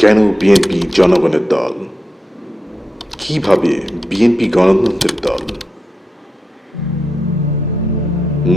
কেন বিএনপি জনগণের দল? কীভাবে বিএনপি গণতন্ত্রের দল?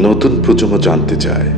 নতুন প্রজন্ম জানতে চায়।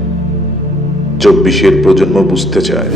চব্বিশের প্রজন্ম বুঝতে চায়।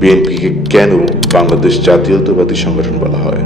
বিএনপিকে কেন বাংলাদেশ জাতীয়তাবাদী সংগঠন বলা হয়?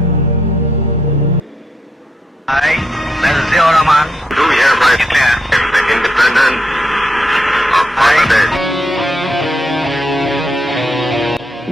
I,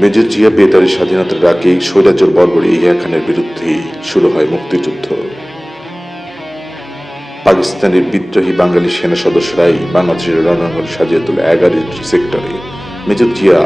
মেজর জিয়া বেতারের স্বাধীনতার ডাকে স্বৈরাচার বর্বর ইহিয়া খানের শুরু হয় মুক্তিযুদ্ধ। পাকিস্তানের বিদ্রোহী বাঙালি সেনা সদস্যরাই বাংলাদেশের রণাঙ্গন সাজিয়ে তোলে এগারো সেক্টরে। মেজর জিয়া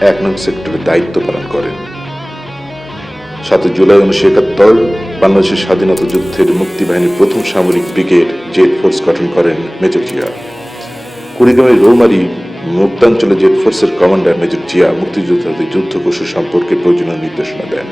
এক নং সেক্টরে দায়িত্ব পালন করেন। সাতই জুলাই উনিশশো একাত্তর বাংলাদেশের স্বাধীনতা যুদ্ধের মুক্তিবাহিনীর প্রথম সামরিক ব্রিগেড জেট ফোর্স গঠন করেন মেজর জিয়া। কুড়িগ্রামের রৌমারি মুক্তাঞ্চলে জেট ফোর্সের কমান্ডার মেজর জিয়া মুক্তিযোদ্ধাদের যুদ্ধ কৌশল সম্পর্কে প্রয়োজনীয় নির্দেশনা দেন।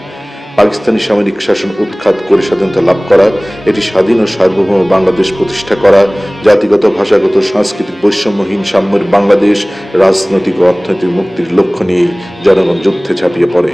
পাকিস্তানি সামরিক শাসন উৎখাত করে স্বাধীনতা লাভ করা এটি স্বাধীন ও সার্বভৌম বাংলাদেশ প্রতিষ্ঠা করা জাতিগত, ভাষাগত, সাংস্কৃতিক বৈষম্যহীন সাম্যের বাংলাদেশ, রাজনৈতিক ও অর্থনৈতিক মুক্তির লক্ষ্য নিয়ে জনগণ যুদ্ধে ঝাঁপিয়ে পড়ে।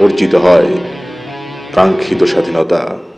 অর্জিত হয় কাঙ্ক্ষিত স্বাধীনতা।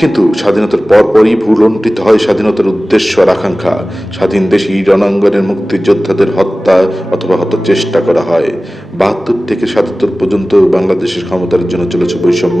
কিন্তু স্বাধীনতার পরপরই ভুলণ্ঠিত হয় স্বাধীনতার উদ্দেশ্য আর আকাঙ্ক্ষা। স্বাধীন দেশি রণাঙ্গনের মুক্তিযোদ্ধাদের হত্যা অথবা হত্যার চেষ্টা করা হয়। বাহাত্তর থেকে সাতাত্তর পর্যন্ত বাংলাদেশের ক্ষমতার জন্য চলেছে বৈষম্য,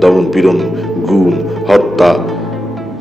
দমন পীড়ন গুণ হত্যা,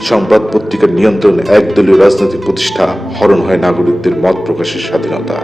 সংবাদ পত্রিকার নিয়ন্ত্রণ একদলীয় রাজনৈতিক প্রতিষ্ঠা, হরণ হয় নাগরিকদের মত প্রকাশের স্বাধীনতা।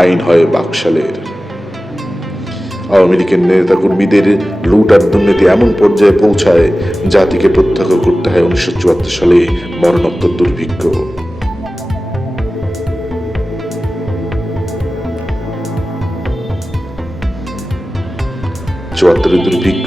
আইন হয় বাকশালের। আওয়ামী লুট আর দুর্নীতি এমন পর্যায়ে পৌঁছায়, জাতিকে প্রত্যক্ষ করতে হয় উনিশশো চুয়াত্তর সালে মরণোত্তর দুর্ভিক্ষ। চুয়াত্তরের দুর্ভিক্ষ,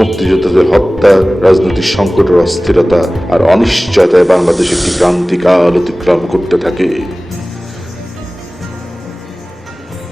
মুক্তিযোদ্ধাদের হত্যা, রাজনৈতিক সংকট ও অস্থিরতা আর অনিশ্চয়তায় বাংলাদেশ একটি ক্রান্তিকাল অতিক্রম করতে থাকে।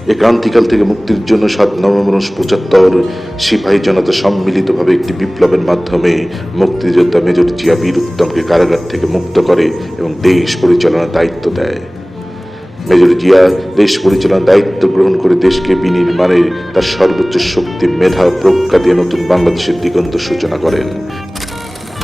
এ ক্রান্তিকাল থেকে মুক্তির জন্য সাত নভেম্বর উনিশশো পঁচাত্তর সিপাহী জনতা সম্মিলিতভাবে একটি বিপ্লবের মাধ্যমে মুক্তিযোদ্ধা মেজর জিয়া বীর উত্তমকে কারাগার থেকে মুক্ত করে এবং দেশ পরিচালনার দায়িত্ব দেয়। মেজর জিয়া দেশ পরিচালনার দায়িত্ব গ্রহণ করে দেশকে বিনির্মাণে তার সর্বোচ্চ শক্তি, মেধা প্রজ্ঞা দিয়ে নতুন বাংলাদেশের দিগন্ত সূচনা করেন।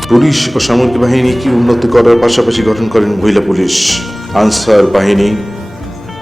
পুলিশ ও সামরিক বাহিনী বাহিনীকে উন্নতি করার পাশাপাশি গঠন করেন মহিলা পুলিশ? আনসার বাহিনী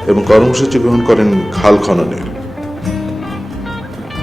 এবং কর্মসূচি গ্রহণ করেন খাল খননের।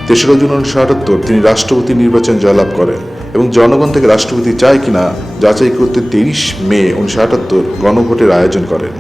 তেসরা জুন উনিশশো আটাত্তর তিনি রাষ্ট্রপতি নির্বাচন জয়লাভ করেন এবং জনগণ থেকে রাষ্ট্রপতি চায় কিনা যাচাই করতে তেইশ মে উনিশশো আটাত্তর গণভোটের আয়োজন করেন।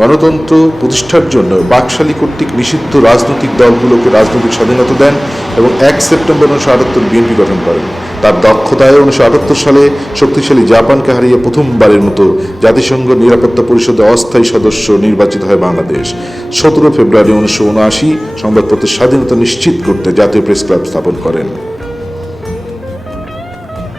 গণতন্ত্র প্রতিষ্ঠার জন্য বাকশালী কর্তৃক নিষিদ্ধ রাজনৈতিক দলগুলোকে রাজনৈতিক স্বাধীনতা দেন এবং এক সেপ্টেম্বর উনিশশো আটাত্তর বিএনপি গঠন করেন। তার দক্ষতায় উনিশশো আটাত্তর সালে শক্তিশালী জাপানকে হারিয়ে প্রথমবারের মতো জাতিসংঘ নিরাপত্তা পরিষদে অস্থায়ী সদস্য নির্বাচিত হয় বাংলাদেশ। সতেরো ফেব্রুয়ারি উনিশশো উনআশি সংবাদপত্রের স্বাধীনতা নিশ্চিত করতে জাতীয় প্রেস ক্লাব স্থাপন করেন।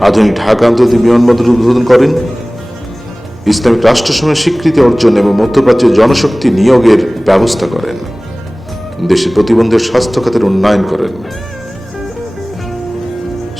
আধুনিক ঢাকা আন্তর্জাতিক বিমানবন্দর উদ্বোধন করেন। ইসলামিক রাষ্ট্রসমূহের স্বীকৃতি অর্জন এবং মধ্যপ্রাচ্যের জনশক্তি নিয়োগের ব্যবস্থা করেন। দেশের প্রতিবন্ধের স্বাস্থ্য খাতের উন্নয়ন করেন।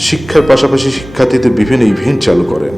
শিক্ষার পাশাপাশি শিক্ষার্থীদের বিভিন্ন ইভেন্ট চালু করেন।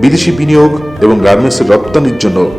বিদেশি বিনিয়োগ এবং গার্মেন্টসের রপ্তানির জন্য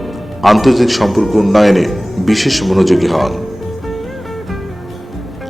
আন্তর্জাতিক সম্পর্ক উন্নয়নে বিশেষ মনোযোগী হন।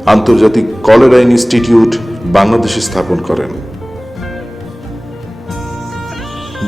আন্তর্জাতিক কলেরা ইনস্টিটিউট বাংলাদেশে স্থাপন করেন।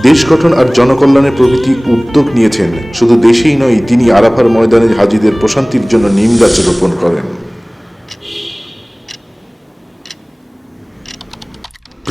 দেশ গঠন আর জনকল্যাণের প্রভৃতি উদ্যোগ নিয়েছেন। শুধু দেশেই নয়, তিনি আরাফার ময়দানে হাজিদের প্রশান্তির জন্য নিম গাছ রোপণ করেন।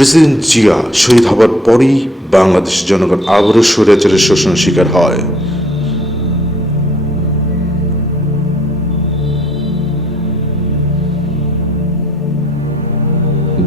প্রেসিডেন্ট জিয়া শহীদ হবার পরই বাংলাদেশ জনগণ আবারও স্বৈরাচারের শোষণ শিকার হয়।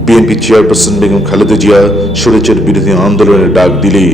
বিএনপি চেয়ারপারসন বেগম খালেদা জিয়া সুরেচের বিরোধী আন্দোলনের ডাক দিলে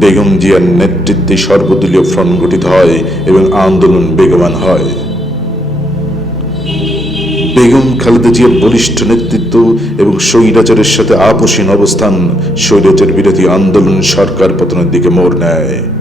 বেগম জিয়ার নেতৃত্বে সর্বদলীয় ফ্রন্ট গঠিত হয় এবং আন্দোলন বেগবান হয়। বেগম খালেদা জিয়ার বলিষ্ঠ নেতৃত্ব এবং স্বৈরাচারের সাথে আপোষহীন অবস্থান, স্বৈরাচার বিরোধী আন্দোলন সরকার পতনের দিকে মোড় নেয়।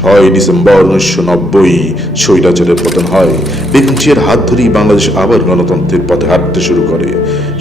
ছয় ডিসেম্বর উনিশশো নব্বই, স্বৈরাচারের পতন হয়। বেগম জিয়ার হাত ধরেই বাংলাদেশ আবার গণতন্ত্রের পথে হাঁটতে শুরু করে।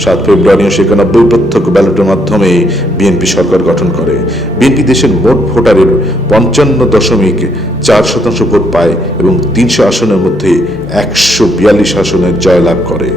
সাত ফেব্রুয়ারি উনিশশো একানব্বই প্রত্যক্ষ ব্যালটের মাধ্যমে বিএনপি সরকার গঠন করে। বিএনপি দেশের মোট ভোটারের পঞ্চান্ন দশমিক চার শতাংশ ভোট পায় এবং তিনশো আসনের মধ্যে একশো বিয়াল্লিশ আসনের জয়লাভ করে।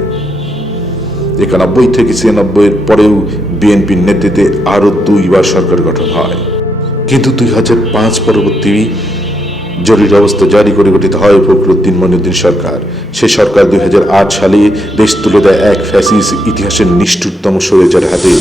একানব্বই থেকে ছিয়ানব্বই এর পরেও বিএনপির নেতৃত্বে আরও দুইবার সরকার গঠন হয়। কিন্তু দুই হাজার পাঁচ পরবর্তী জরুরি অবস্থা জারি করে গঠিত হয় ফখরুদ্দিন মনিউদ্দিন সরকার। সে সরকার দুই হাজার আট সালে দেশ তুলে দেয় এক ফ্যাসিস ইতিহাসের নিষ্ঠুরতম স্বৈরাচার হাতে।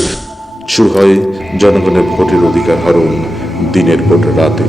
শুরু হয় জনগণের ভোটের অধিকার হরণ দিনের ভোট রাতে।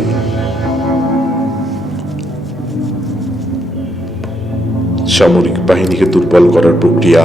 সামরিক বাহিনীকে দুর্বল করার প্রক্রিয়া।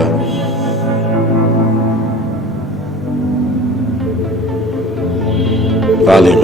আলিম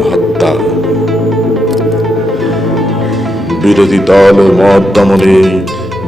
বিরোধী দল ও মত দমনে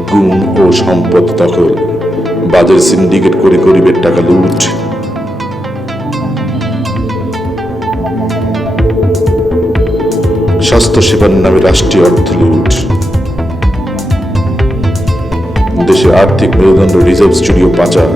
গুম ও সম্পদ দখল। বাজার সিন্ডিকেট করে গরিবের টাকা লুট। স্বাস্থ্য সেবার নামে রাষ্ট্রীয় অর্থ লুট। দেশের আর্থিক মেরুদণ্ড রিজার্ভ স্টুডিও পাচার।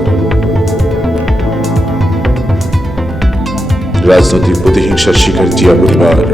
রাজনৈতিক প্রতিহিংসার শিকার জিয়া পরিবার।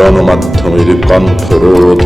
গণমাধ্যমের কণ্ঠরোধ।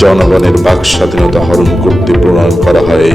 জনগণের বাক স্বাধীনতা হরণ করতে প্রণয়ন করা হয়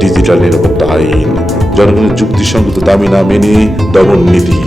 ডিজিটাল নিরাপত্তা আইন। জনগণের যুক্তিসঙ্গত দাবি না মেনে দমন নীতি।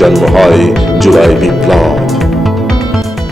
জন্ম হয় জুলাই বিপ্লব।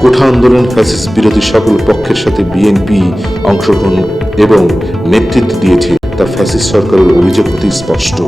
কোঠা আন্দোলন ফ্যাসিস বিরোধী সকল পক্ষের সাথে বিএনপি অংশগ্রহণ এবং নেতৃত্ব দিয়েছে তা ফ্যাসিস সরকারের অভিযোগ হতে স্পষ্ট।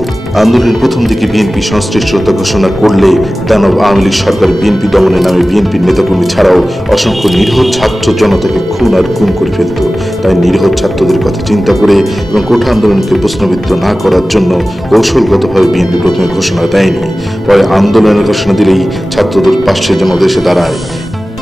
আন্দোলনের প্রথম দিকে বিএনপি সংশ্লিষ্টতা ঘোষণা করলে দানব আওয়ামী লীগ সরকার বিএনপি দমনের নামে বিএনপির নেতাকর্মী ছাড়াও অসংখ্য নিরীহ ছাত্র জনতাকে খুন আর খুন করে ফেলত। তাই নিরীহ ছাত্রদের কথা চিন্তা করে এবং কোঠা আন্দোলনকে প্রশ্নবিদ্ধ না করার জন্য কৌশলগতভাবে বিএনপি প্রথমে ঘোষণা দেয়নি। পরে আন্দোলনের ঘোষণা দিলেই ছাত্রদের পাশে যেন দেশে দাঁড়ায়।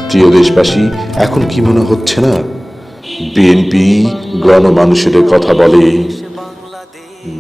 প্রিয় দেশবাসী, এখন কি মনে হচ্ছে না? বিএনপি গণমানুষের কথা বলে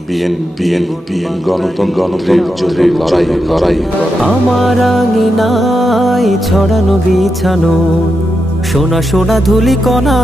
বিএনপি বিএনপি গণতন্ত্র গণতন্ত্রের লড়াই লড়াই লড়াই। আমার আঙিনায় ছড়ানো বিছানো সোনা সোনা ধুলি কণা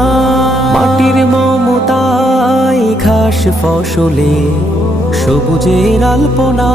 মাটির মমতায় ঘাস ফসলে সবুজের আলপনা।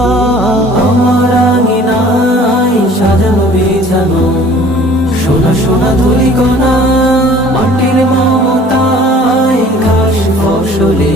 আমার আঙিনায় সাজানো বিছানো সোনা সোনা ধুলি কণা মাটির মমতায় ঘাস ফসলে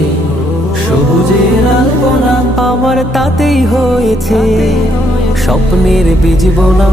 আমার তাতেই হয়েছে। স্বপ্নের বীজ বোনা